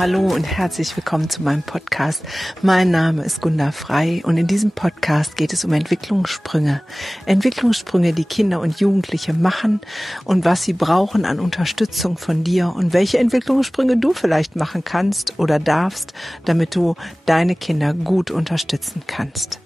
Hallo und herzlich willkommen zu meinem Podcast. Mein Name ist Gunda Frei und in diesem Podcast geht es um Entwicklungssprünge. Entwicklungssprünge, die Kinder und Jugendliche machen und was sie brauchen an Unterstützung von dir und welche Entwicklungssprünge du vielleicht machen kannst oder darfst, damit du deine Kinder gut unterstützen kannst.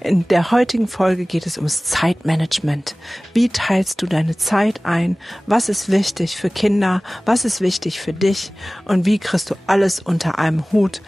In der heutigen Folge geht es ums Zeitmanagement. Wie teilst du deine Zeit ein? Was ist wichtig für Kinder? Was ist wichtig für dich? Und wie kriegst du alles unter einem Hut?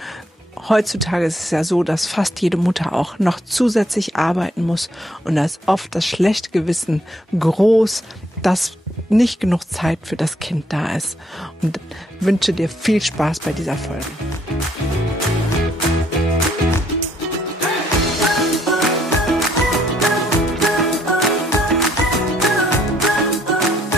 Heutzutage ist es ja so, dass fast jede Mutter auch noch zusätzlich arbeiten muss und da ist oft das schlechte Gewissen groß, dass nicht genug Zeit für das Kind da ist. Und wünsche dir viel Spaß bei dieser Folge.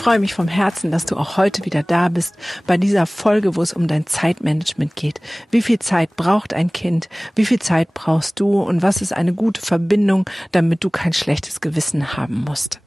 Freue mich vom Herzen, dass du auch heute wieder da bist bei dieser Folge, wo es um dein Zeitmanagement geht. Wie viel Zeit braucht ein Kind? Wie viel Zeit brauchst du? Und was ist eine gute Verbindung, damit du kein schlechtes Gewissen haben musst?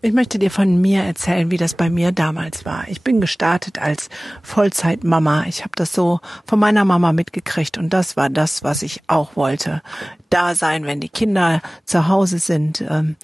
Ich möchte dir von mir erzählen, wie das bei mir damals war. Ich bin gestartet als Vollzeitmama. Ich habe das so von meiner Mama mitgekriegt und das war das, was ich auch wollte. Da sein, wenn die Kinder zu Hause sind, ähm,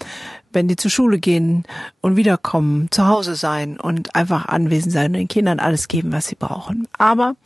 wenn die zur Schule gehen und wiederkommen, zu Hause sein und einfach anwesend sein und den Kindern alles geben, was sie brauchen. Aber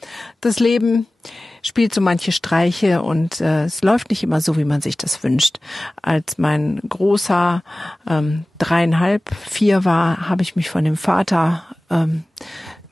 das Leben spielt so manche Streiche und äh, es läuft nicht immer so, wie man sich das wünscht. Als mein großer ähm, dreieinhalb, vier war, habe ich mich von dem Vater ähm,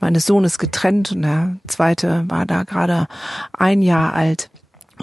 meines Sohnes getrennt und der zweite war da gerade ein Jahr alt.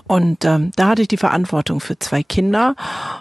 Und ähm, da hatte ich die Verantwortung für zwei Kinder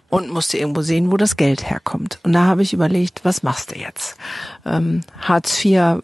und musste irgendwo sehen, wo das Geld herkommt. Und da habe ich überlegt, was machst du jetzt? Ähm, Hartz IV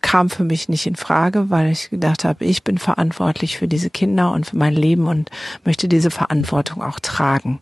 kam für mich nicht in Frage, weil ich gedacht habe, ich bin verantwortlich für diese Kinder und für mein Leben und möchte diese Verantwortung auch tragen.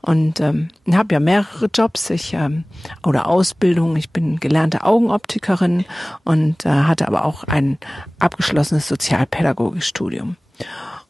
Und ähm, habe ja mehrere Jobs, ich ähm, oder Ausbildung. Ich bin gelernte Augenoptikerin und äh, hatte aber auch ein abgeschlossenes Sozialpädagogikstudium.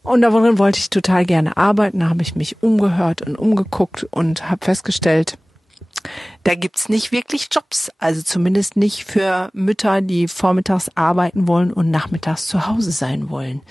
Und darin wollte ich total gerne arbeiten. Da habe ich mich umgehört und umgeguckt und habe festgestellt, da gibt's nicht wirklich Jobs. Also zumindest nicht für Mütter, die vormittags arbeiten wollen und nachmittags zu Hause sein wollen.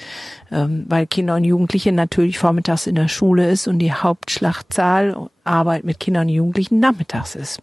Ähm, weil Kinder und Jugendliche natürlich vormittags in der Schule ist und die Hauptschlachtzahl Arbeit mit Kindern und Jugendlichen nachmittags ist.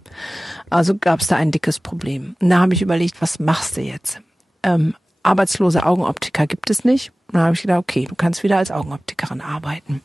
Also gab's da ein dickes Problem. Und da habe ich überlegt, was machst du jetzt? Ähm, arbeitslose Augenoptiker gibt es nicht. Und dann habe ich gedacht, okay, du kannst wieder als Augenoptikerin arbeiten.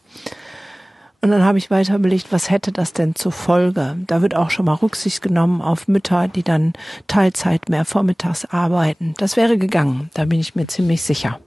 Und dann habe ich weiter überlegt, was hätte das denn zur Folge? Da wird auch schon mal Rücksicht genommen auf Mütter, die dann Teilzeit mehr vormittags arbeiten. Das wäre gegangen, da bin ich mir ziemlich sicher.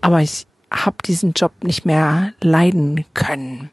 Aber ich habe diesen Job nicht mehr leiden können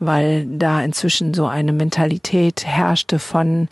weil da inzwischen so eine Mentalität herrschte von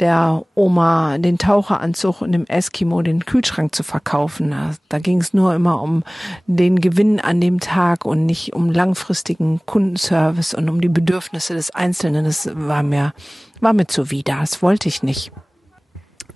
der Oma den Taucheranzug und dem Eskimo den Kühlschrank zu verkaufen. Da ging es nur immer um den Gewinn an dem Tag und nicht um langfristigen Kundenservice und um die Bedürfnisse des Einzelnen. Das war mir, war mir zuwider. Das wollte ich nicht.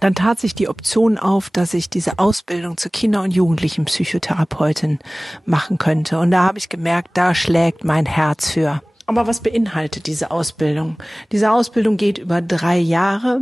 Dann tat sich die Option auf, dass ich diese Ausbildung zur Kinder- und Jugendlichen-Psychotherapeutin machen könnte. Und da habe ich gemerkt, da schlägt mein Herz für. Aber was beinhaltet diese Ausbildung? Diese Ausbildung geht über drei Jahre.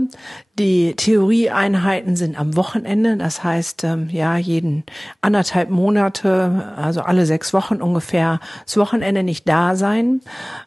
Die Theorieeinheiten sind am Wochenende, das heißt ähm, ja jeden anderthalb Monate, also alle sechs Wochen ungefähr, das Wochenende nicht da sein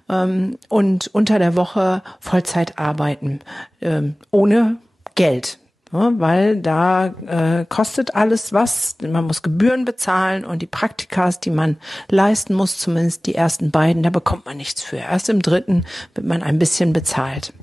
ähm, und unter der Woche Vollzeit arbeiten ähm, ohne Geld. Ja, weil da äh, kostet alles was, man muss Gebühren bezahlen und die Praktikas, die man leisten muss, zumindest die ersten beiden, da bekommt man nichts für. Erst im dritten wird man ein bisschen bezahlt.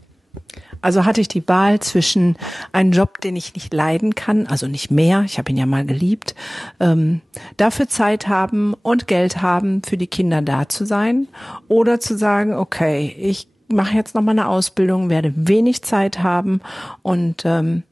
Also hatte ich die Wahl zwischen einem Job, den ich nicht leiden kann, also nicht mehr, ich habe ihn ja mal geliebt, ähm, dafür Zeit haben und Geld haben, für die Kinder da zu sein, oder zu sagen, okay, ich mache jetzt noch mal eine Ausbildung, werde wenig Zeit haben und ähm,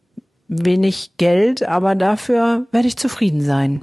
wenig Geld, aber dafür werde ich zufrieden sein.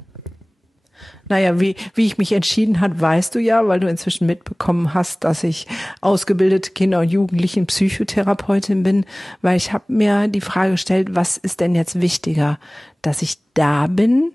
Naja, wie, wie ich mich entschieden hat, weißt du ja, weil du inzwischen mitbekommen hast, dass ich ausgebildete Kinder- und Jugendlichen Psychotherapeutin bin, weil ich habe mir die Frage gestellt, was ist denn jetzt wichtiger, dass ich da bin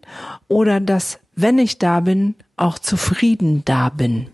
oder dass, wenn ich da bin, auch zufrieden da bin?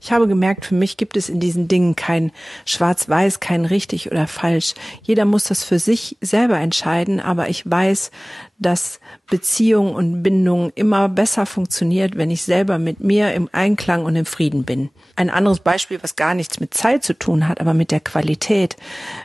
Ich habe gemerkt, für mich gibt es in diesen Dingen kein Schwarz-Weiß, kein richtig oder falsch. Jeder muss das für sich selber entscheiden, aber ich weiß, dass Beziehung und Bindung immer besser funktioniert, wenn ich selber mit mir im Einklang und im Frieden bin. Ein anderes Beispiel, was gar nichts mit Zeit zu tun hat, aber mit der Qualität.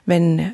Wenn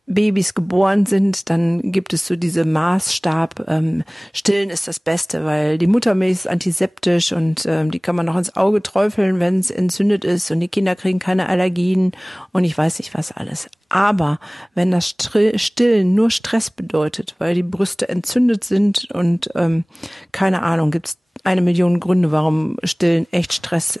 Babys geboren sind, dann gibt es so diese Maßstab, ähm, stillen ist das Beste, weil die Muttermilch ist antiseptisch und ähm, die kann man noch ins Auge träufeln, wenn es entzündet ist und die Kinder kriegen keine Allergien und ich weiß nicht was alles. Aber wenn das Stillen nur Stress bedeutet, weil die Brüste entzündet sind und ähm, keine Ahnung, gibt es eine Million Gründe, warum Stillen echt Stress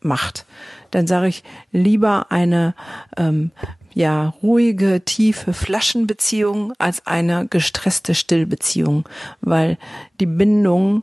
macht, dann sage ich lieber eine ähm, ja ruhige, tiefe Flaschenbeziehung als eine gestresste Stillbeziehung, weil die Bindung,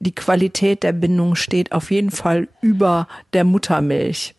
die Qualität der Bindung steht auf jeden Fall über der Muttermilch.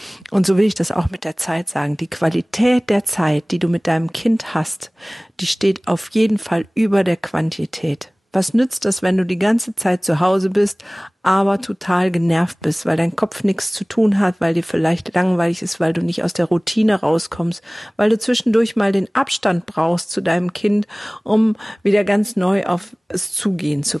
Und so will ich das auch mit der Zeit sagen. Die Qualität der Zeit, die du mit deinem Kind hast, die steht auf jeden Fall über der Quantität. Was nützt das, wenn du die ganze Zeit zu Hause bist, aber total genervt bist, weil dein Kopf nichts zu tun hat, weil dir vielleicht langweilig ist, weil du nicht aus der Routine rauskommst, weil du zwischendurch mal den Abstand brauchst zu deinem Kind, um wieder ganz neu auf es zugehen zu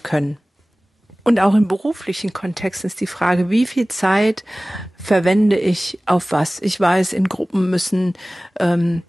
können. Und auch im beruflichen Kontext ist die Frage, wie viel Zeit verwende ich auf was? Ich weiß, in Gruppen müssen ähm,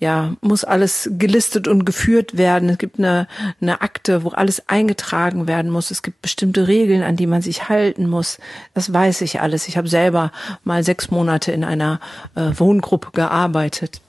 ja, muss alles gelistet und geführt werden. Es gibt eine, eine Akte, wo alles eingetragen werden muss. Es gibt bestimmte Regeln, an die man sich halten muss. Das weiß ich alles. Ich habe selber mal sechs Monate in einer äh, Wohngruppe gearbeitet.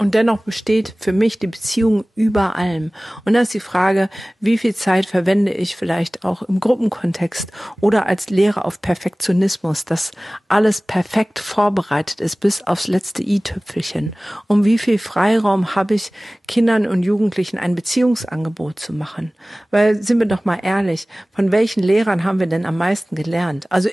Und dennoch besteht für mich die Beziehung über allem. Und da ist die Frage, wie viel Zeit verwende ich vielleicht auch im Gruppenkontext oder als Lehrer auf Perfektionismus, dass alles perfekt vorbereitet ist bis aufs letzte i-Tüpfelchen. Um wie viel Freiraum habe ich, Kindern und Jugendlichen ein Beziehungsangebot zu machen? Weil, sind wir doch mal ehrlich, von welchen Lehrern haben wir denn am meisten gelernt? Also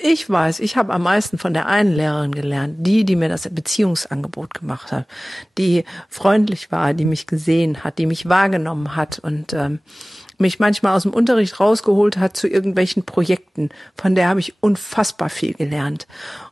ich weiß, ich habe am meisten von der einen Lehrerin gelernt, die, die mir das Beziehungsangebot gemacht hat, die freundlich war, die mich gesehen hat, die mich wahrgenommen hat und ähm, mich manchmal aus dem Unterricht rausgeholt hat zu irgendwelchen Projekten. Von der habe ich unfassbar viel gelernt.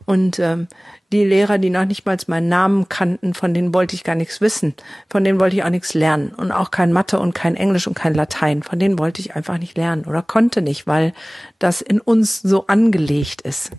Und ähm, die Lehrer, die noch nicht mal meinen Namen kannten, von denen wollte ich gar nichts wissen. Von denen wollte ich auch nichts lernen. Und auch kein Mathe und kein Englisch und kein Latein. Von denen wollte ich einfach nicht lernen oder konnte nicht, weil das in uns so angelegt ist.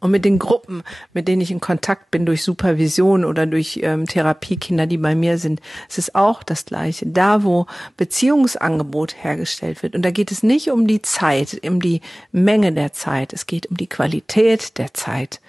Und mit den Gruppen, mit denen ich in Kontakt bin durch Supervision oder durch ähm, Therapiekinder, die bei mir sind, es ist auch das Gleiche. Da, wo Beziehungsangebot hergestellt wird. Und da geht es nicht um die Zeit, um die Menge der Zeit. Es geht um die Qualität der Zeit.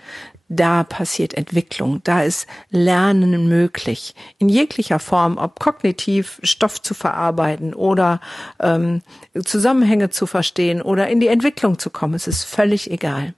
Da passiert Entwicklung, da ist Lernen möglich, in jeglicher Form, ob kognitiv Stoff zu verarbeiten oder ähm, Zusammenhänge zu verstehen oder in die Entwicklung zu kommen, es ist völlig egal.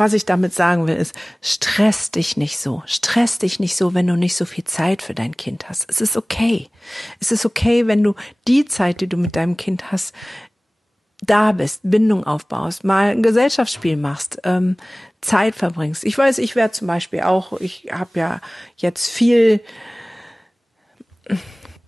Was ich damit sagen will, ist, stress dich nicht so. Stress dich nicht so, wenn du nicht so viel Zeit für dein Kind hast. Es ist okay. Es ist okay, wenn du die Zeit, die du mit deinem Kind hast, da bist, Bindung aufbaust, mal ein Gesellschaftsspiel machst, ähm, Zeit verbringst. Ich weiß, ich werde zum Beispiel auch, ich habe ja jetzt viel,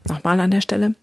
nochmal an der Stelle,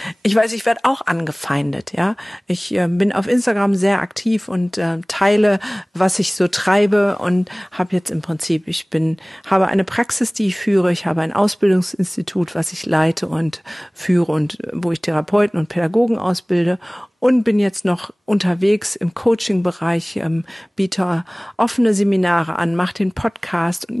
ich weiß, ich werde auch angefeindet, ja. Ich äh, bin auf Instagram sehr aktiv und äh, teile, was ich so treibe und habe jetzt im Prinzip, ich bin, habe eine Praxis, die ich führe, ich habe ein Ausbildungsinstitut, was ich leite und führe und äh, wo ich Therapeuten und Pädagogen ausbilde und bin jetzt noch unterwegs im Coaching-Bereich, ähm, biete offene Seminare an, mache den Podcast und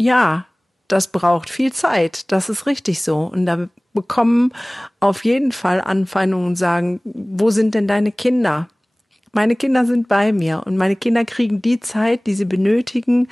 ja, das braucht viel Zeit. Das ist richtig so. Und da bekommen auf jeden Fall Anfeindungen und sagen, wo sind denn deine Kinder? Meine Kinder sind bei mir und meine Kinder kriegen die Zeit, die sie benötigen,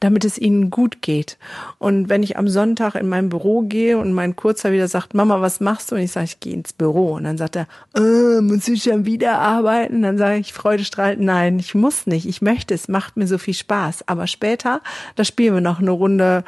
damit es ihnen gut geht. Und wenn ich am Sonntag in mein Büro gehe und mein Kurzer wieder sagt, Mama, was machst du? Und ich sage, ich gehe ins Büro. Und dann sagt er, äh, muss ich schon wieder arbeiten? Dann sage ich freudestrahlend, nein, ich muss nicht. Ich möchte es, macht mir so viel Spaß. Aber später, da spielen wir noch eine Runde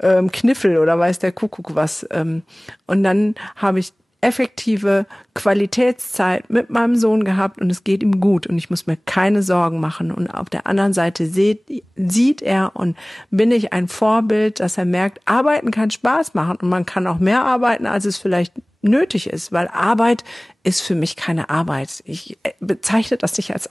ähm, Kniffel oder weiß der Kuckuck was. Ähm, und dann habe ich effektive Qualitätszeit mit meinem Sohn gehabt und es geht ihm gut und ich muss mir keine Sorgen machen. Und auf der anderen Seite sieht, sieht er und bin ich ein Vorbild, dass er merkt, arbeiten kann Spaß machen und man kann auch mehr arbeiten, als es vielleicht nötig ist, weil Arbeit ist für mich keine Arbeit. Ich äh, bezeichne das nicht als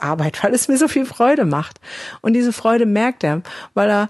Arbeit, weil es mir so viel Freude macht. Und diese Freude merkt er, weil er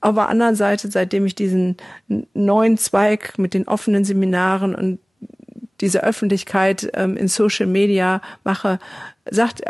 auf der anderen Seite, seitdem ich diesen neuen Zweig mit den offenen Seminaren und diese Öffentlichkeit ähm, in Social Media mache, sagt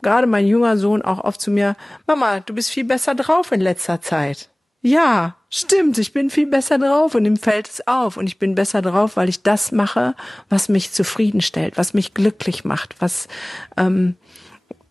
gerade mein junger Sohn auch oft zu mir, Mama, du bist viel besser drauf in letzter Zeit. Ja, stimmt, ich bin viel besser drauf und ihm fällt es auf und ich bin besser drauf, weil ich das mache, was mich zufriedenstellt, was mich glücklich macht, was ähm,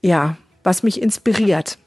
ja, was mich inspiriert.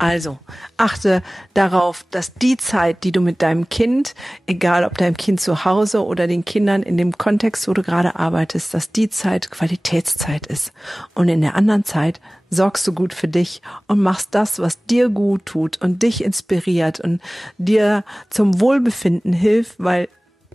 Also, achte darauf, dass die Zeit, die du mit deinem Kind, egal ob deinem Kind zu Hause oder den Kindern in dem Kontext, wo du gerade arbeitest, dass die Zeit Qualitätszeit ist. Und in der anderen Zeit sorgst du gut für dich und machst das, was dir gut tut und dich inspiriert und dir zum Wohlbefinden hilft, weil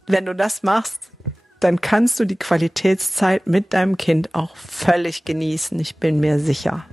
wenn du das machst, dann kannst du die Qualitätszeit mit deinem Kind auch völlig genießen. Ich bin mir sicher.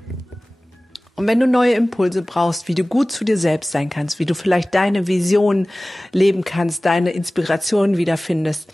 Und wenn du neue Impulse brauchst, wie du gut zu dir selbst sein kannst, wie du vielleicht deine Vision leben kannst, deine Inspiration wiederfindest,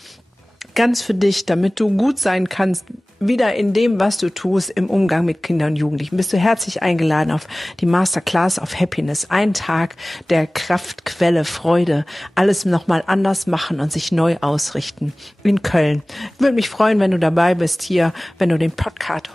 ganz für dich, damit du gut sein kannst, wieder in dem, was du tust im Umgang mit Kindern und Jugendlichen, bist du herzlich eingeladen auf die Masterclass of Happiness. Ein Tag der Kraftquelle, Freude, alles nochmal anders machen und sich neu ausrichten in Köln. Ich würde mich freuen, wenn du dabei bist hier, wenn du den Podcast,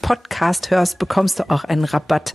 Podcast hörst, bekommst du auch einen Rabatt.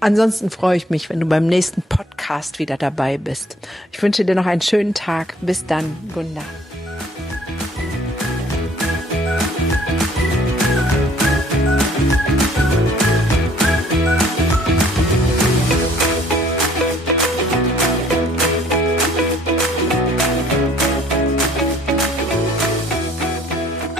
Ansonsten freue ich mich, wenn du beim nächsten Podcast wieder dabei bist. Ich wünsche dir noch einen schönen Tag. Bis dann, Gunda.